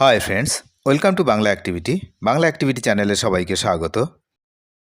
Hi friends welcome to Bangla activity Bangla activity চ্যানেলে সবাইকে স্বাগত।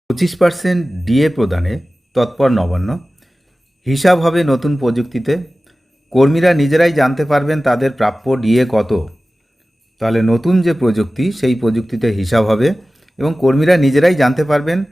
পঁচিশ পার্সেন্ট ডিএ প্রদানে তৎপর নবান্ন। হিসাব হবে নতুন প্রযুক্তিতে। কর্মীরা নিজেরাই জানতে পারবেন তাদের প্রাপ্য ডিএ কত। তাহলে নতুন যে প্রযুক্তি, সেই প্রযুক্তিতে হিসাব হবে এবং কর্মীরা নিজেরাই জানতে পারবেন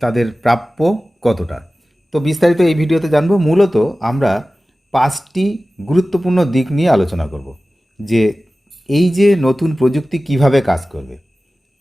তাদের প্রাপ্য কতটা। তো বিস্তারিত এই ভিডিওতে জানব। মূলত আমরা পাঁচটি গুরুত্বপূর্ণ দিক নিয়ে আলোচনা করব। যে এই যে নতুন প্রযুক্তি কীভাবে কাজ করবে,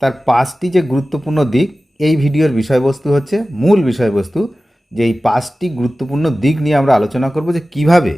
তার পাঁচটি যে গুরুত্বপূর্ণ দিক, এই ভিডিওর বিষয়বস্তু হচ্ছে মূল বিষয়বস্তু, যে এই পাঁচটি গুরুত্বপূর্ণ দিক নিয়ে আমরা আলোচনা করব যে কীভাবে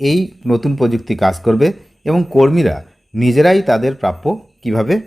এই নতুন প্রযুক্তি কাজ করবে এবং কর্মীরা নিজেরাই তাদের প্রাপ্য কীভাবে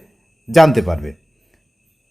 জানতে পারবে।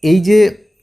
এই যে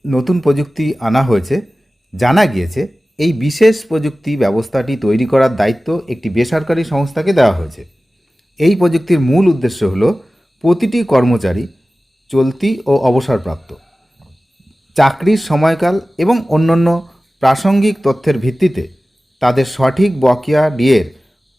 নতুন প্রযুক্তি আনা হয়েছে, জানা গিয়েছে, এই বিশেষ প্রযুক্তি ব্যবস্থাটি তৈরি করার দায়িত্ব একটি বেসরকারি সংস্থাকে দেওয়া হয়েছে। এই প্রযুক্তির মূল উদ্দেশ্য হল প্রতিটি কর্মচারী চলতি ও অবসরপ্রাপ্ত, চাকরির সময়কাল এবং অন্যান্য প্রাসঙ্গিক তথ্যের ভিত্তিতে তাদের সঠিক বকেয়া ডিএর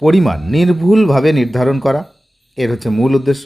পরিমাণ নির্ভুলভাবে নির্ধারণ করা। এর হচ্ছে মূল উদ্দেশ্য।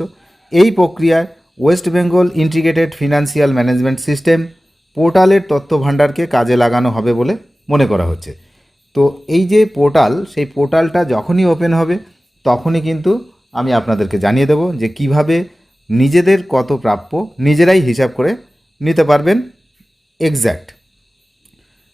এই প্রক্রিয়ায় West Bengal integrated financial management system পোর্টালের তথ্য ভাণ্ডারকে কাজে লাগানো হবে বলে মনে করা হচ্ছে। তো এই যে পোর্টাল, সেই পোর্টালটা যখনই ওপেন হবে, তখনই কিন্তু আমি আপনাদেরকে জানিয়ে দেব যে কীভাবে নিজেদের কত প্রাপ্য নিজেরাই হিসাব করে নিতে পারবেন এক্স্যাক্ট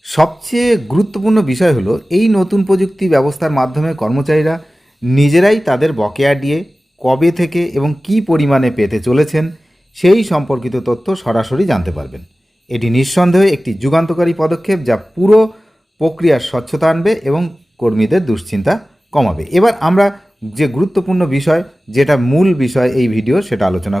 সবচেয়ে গুরুত্বপূর্ণ বিষয় হলো এই নতুন প্রযুক্তি ব্যবস্থার মাধ্যমে কর্মচারীরা নিজেরাই তাদের বকেয়া দিয়ে কবে থেকে এবং কী পরিমাণে পেতে চলেছেন সেই সম্পর্কিত তথ্য সরাসরি জানতে পারবেন। এটি নিঃসন্দেহে একটি যুগান্তকারী পদক্ষেপ যা পুরো প্রক্রিয়ার স্বচ্ছতা আনবে এবং কর্মীদের দুশ্চিন্তা কমাবে। এবার আমরা যে গুরুত্বপূর্ণ বিষয়, যেটা মূল বিষয় এই ভিডিও, সেটা আলোচনা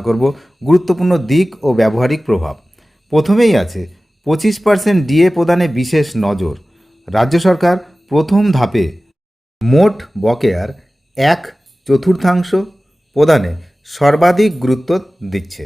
করব। গুরুত্বপূর্ণ দিক ও ব্যবহারিক প্রভাব। প্রথমেই আছে, পঁচিশ পার্সেন্ট ডিএ প্রদানে বিশেষ নজর। রাজ্য সরকার প্রথম ধাপে মোট বকেয়ার এক চতুর্থাংশ প্রদানে সর্বাধিক গুরুত্ব দিচ্ছে।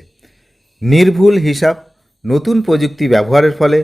নির্ভুল হিসাব, নতুন প্রযুক্তি ব্যবহারের ফলে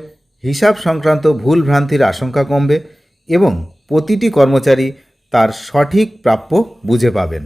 হিসাব সংক্রান্ত ভুল ভ্রান্তির আশঙ্কা কমবে এবং প্রতিটি কর্মচারী তার সঠিক প্রাপ্য বুঝে পাবেন।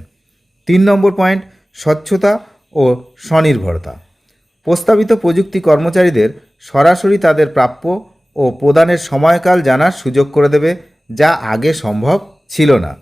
তিন নম্বর পয়েন্ট, স্বচ্ছতা ও স্বনির্ভরতা। প্রস্তাবিত প্রযুক্তি কর্মচারীদের সরাসরি তাদের প্রাপ্য ও প্রদানের সময়কাল জানার সুযোগ করে দেবে, যা আগে সম্ভব ছিল না।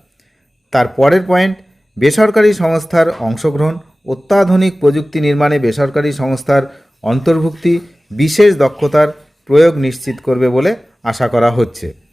তার পরের পয়েন্ট, বেসরকারি সংস্থার অংশগ্রহণ, অত্যাধুনিক প্রযুক্তি নির্মাণে বেসরকারি সংস্থার অন্তর্ভুক্তি বিশেষ দক্ষতার প্রয়োগ নিশ্চিত করবে বলে আশা করা হচ্ছে।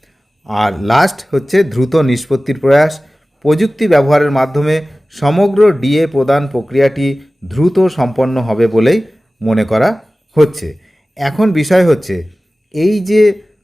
আর লাস্ট হচ্ছে দ্রুত নিষ্পত্তির প্রয়াস। প্রযুক্তি ব্যবহারের মাধ্যমে সমগ্র ডিএ প্রদান প্রক্রিয়াটি দ্রুত সম্পন্ন হবে বলেই মনে করা হচ্ছে। এখন বিষয় হচ্ছে, এই যে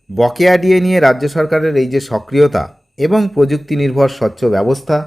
বকেয়া ডিএ নিয়ে রাজ্য সরকারের এই যে সক্রিয়তা এবং প্রযুক্তি নির্ভর স্বচ্ছ ব্যবস্থা,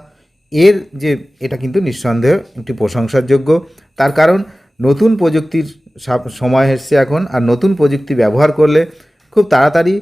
এর যে এটা কিন্তু নিঃসন্দেহে একটি প্রশংসার যোগ্য তার কারণ, নতুন প্রযুক্তির সময় এসছে এখন, আর নতুন প্রযুক্তি ব্যবহার করলে খুব তাড়াতাড়ি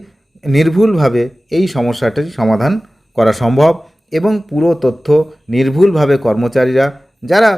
নির্ভুলভাবে এই সমস্যাটির সমাধান করা সম্ভব এবং পুরো তথ্য নির্ভুলভাবে কর্মচারীরা, যারা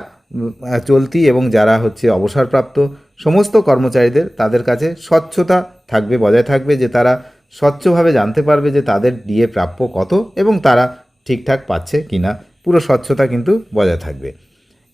চলতি এবং যারা হচ্ছে অবসরপ্রাপ্ত, সমস্ত কর্মচারীদের তাদের কাছে স্বচ্ছতা থাকবে, বজায় থাকবে যে তারা স্বচ্ছভাবে জানতে পারবে যে তাদের ডিএ প্রাপ্য কত এবং তারা ঠিকঠাক পাচ্ছে কিনা। পুরো স্বচ্ছতা কিন্তু বজায় থাকবে।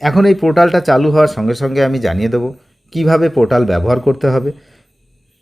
এখন এই পোর্টালটা চালু হওয়ার সঙ্গে সঙ্গে আমি জানিয়ে দেবো কীভাবে পোর্টাল ব্যবহার করতে হবে।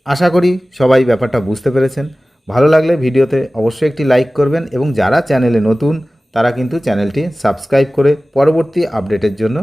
আশা করি সবাই ব্যাপারটা বুঝতে পেরেছেন। ভালো লাগলে ভিডিওতে অবশ্যই একটি লাইক করবেন এবং যারা চ্যানেলে নতুন, তারা কিন্তু চ্যানেলটি সাবস্ক্রাইব করে পরবর্তী আপডেটের জন্য